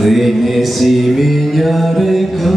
Ты неси меня, река,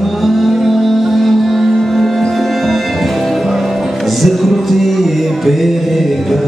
за крутые берега,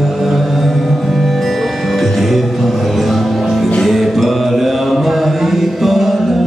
где поля, где поля, мои поля,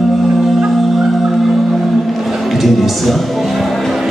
где леса,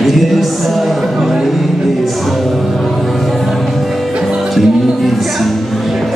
где леса, мои леса. Ты неси,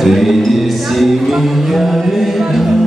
ты неси меня, река.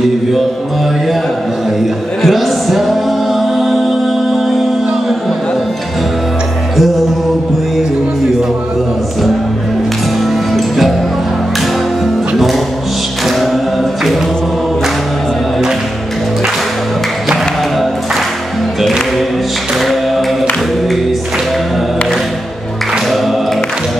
Живет моя, моя краса. Голубые у нее глаза,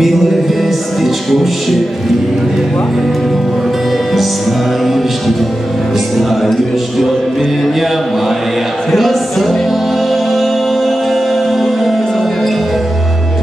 Милая весточку шепни Знаю, ждет, знаю, ждет меня моя краса.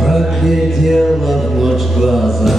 Проглядела в ночь глаза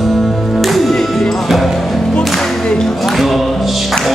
Ночка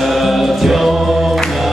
темная,